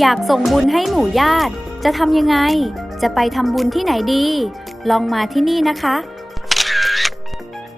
อยากส่งบุญให้หมู่ญาติ จะทำยังไง จะไปทำบุญที่ไหนดี ลองมาที่นี่นะคะ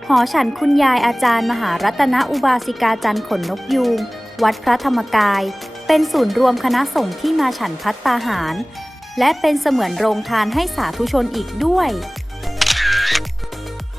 หอฉันคุณยายอาจารย์มหารัตนอุบาสิกาจันทร์ขนนกยูง วัดพระธรรมกาย เป็นศูนย์รวมคณะสงฆ์ที่มาฉันพัตตาหาร และเป็นเสมือนโรงทานให้สาธุชนอีกด้วย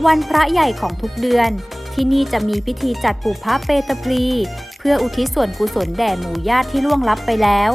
วันพระใหญ่ของทุกเดือน ที่นี่จะมีพิธีจัดปุพพะเปตพลีเพื่ออุทิศส่วนกุศลแด่หมู่ญาติที่ล่วงลับไปแล้ว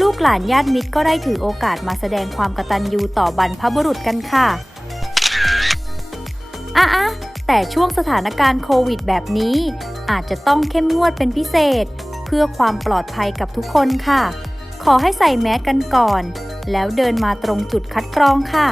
ลูกหลานญาติมิตรก็ได้ถือโอกาสมาแสดงความกตัญญูต่อบรรพบุรุษกันค่ะอะอะแต่ช่วงสถานการณ์โควิดแบบนี้ อาจจะต้องเข้มงวดเป็นพิเศษ เพื่อความปลอดภัยกับทุกคนค่ะ ขอให้ใส่แมสกันก่อน แล้วเดินมาตรงจุดคัดกรองค่ะ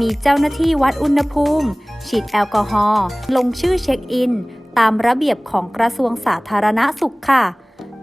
มีเจ้าหน้าที่วัดอุณหภูมิ ฉีดแอลกอฮอล์ลงชื่อเช็คอิน ตามระเบียบของกระทรวงสาธารณสุขค่ะ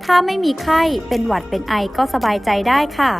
ถ้าไม่มีไข้เป็นหวัดเป็นไอก็สบายใจได้ค่ะ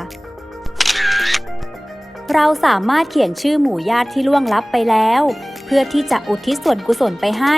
เราสามารถเขียนชื่อหมู่ญาติที่ล่วงลับไปแล้ว เพื่อที่จะอุทิศส่วนกุศลไปให้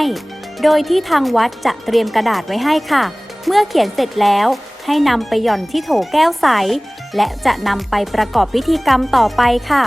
โดยที่ทางวัดจะเตรียมกระดาษไว้ให้ค่ะ เมื่อเขียนเสร็จแล้วให้นำไปหย่อนที่โถแก้วใส และจะนำไปประกอบพิธีกรรมต่อไปค่ะ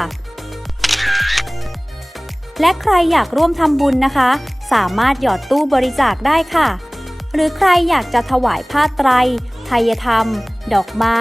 และใครอยากร่วมทำบุญนะคะ สามารถหยอดตู้บริจาคได้ค่ะ หรือใครอยากจะถวายผ้าไตรไทยธรรม ดอกไม้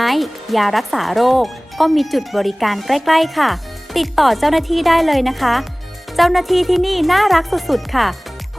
ยารักษาโรค ก็มีจุดบริการใกล้ ๆ ค่ะ ติดต่อเจ้าหน้าที่ได้เลยนะคะ เจ้าหน้าที่ที่นี่น่ารักสุดๆค่ะ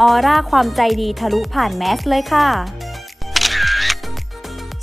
ออร่าความใจดีทะลุผ่านแมสเลยค่ะ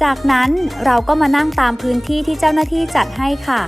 จากนั้นเราก็มานั่งตามพื้นที่ที่เจ้าหน้าที่จัดให้ค่ะ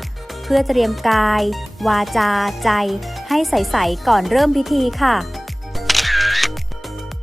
เพื่อเตรียมกาย วาจา ใจ ให้ใสๆก่อนเริ่มพิธีค่ะ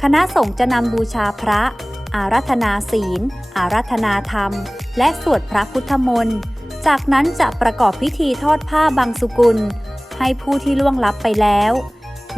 คณะสงฆ์จะนำบูชาพระ อารัธนาศีล อารัธนาธรรม และสวดพระพุทธมนต์จากนั้นจะประกอบพิธีทอดผ้าบางสุกุล ให้ผู้ที่ล่วงลับไปแล้ว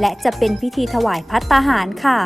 และจะเป็นพิธีถวายพัตตาหารค่ะ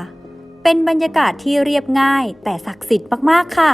เป็นบรรยากาศที่เรียบง่ายแต่ศักดิ์สิทธิ์มากๆค่ะ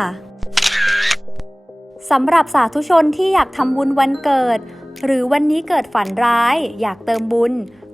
สำหรับสาธุชนที่อยากทำบุญวันเกิด หรือวันนี้เกิดฝันร้าย อยากเติมบุญ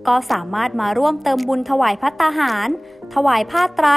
ก็สามารถมาร่วมเติมบุญถวายพัตตาหาร ถวายผ้าไตร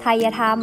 ไทยธรรม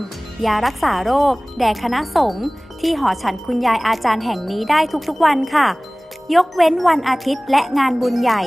ยารักษาโรค แด่คณะสงฆ์ที่หอฉันคุณยายอาจารย์แห่งนี้ได้ทุกๆวันค่ะ ยกเว้นวันอาทิตย์และงานบุญใหญ่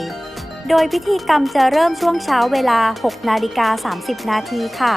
โดยพิธีกรรมจะเริ่มช่วงเช้าเวลา 6 นาฬิกา 30 นาทีค่ะ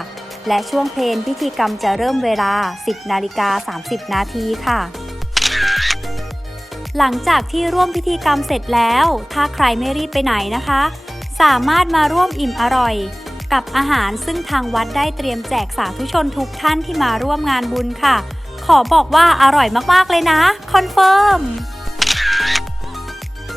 และช่วงเพลนพิธีกรรมจะเริ่มเวลา 10 นาฬิกา 30 นาทีค่ะหลังจากที่ร่วมพิธีกรรมเสร็จแล้ว ถ้าใครไม่รีบไปไหนนะคะ สามารถมาร่วมอิ่มอร่อย กับอาหารซึ่งทางวัดได้เตรียมแจกสาธุชนทุกท่านที่มาร่วมงานบุญค่ะ ขอบอกว่าอร่อยมากๆเลยนะ คอนเฟิร์ม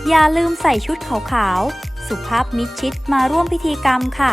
อย่าลืมใส่ชุดขาวๆ สุภาพมิดชิดมาร่วมพิธีกรรมค่ะ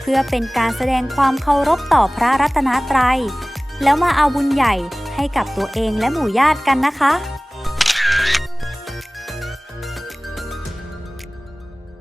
เพื่อเป็นการแสดงความเคารพต่อพระรัตนตรัย แล้วมาเอาบุญใหญ่ให้กับตัวเองและหมู่ญาติกันนะคะ